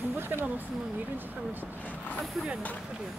전봇대만 없으면 이런 식 하면 사투리 아니야 사투리야.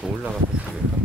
더 올라갔겠습니까?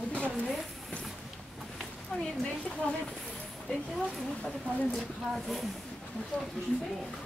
어디 가는데? 아니 4시 반에 4시 45분까지 가는데 가야지 어쩌고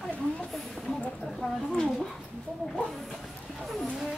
아니 밥 먹고 밥 먹고 가야지 밥 먹어? 써보고? 아니 왜?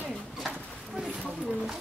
아니 밥을 왜 먹어?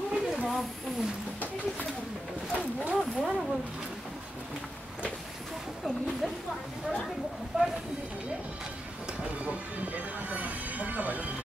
모르겠네 나 먹고 3시 지나가면 아니 뭐, 뭐라는 거야? 밖에 없는데?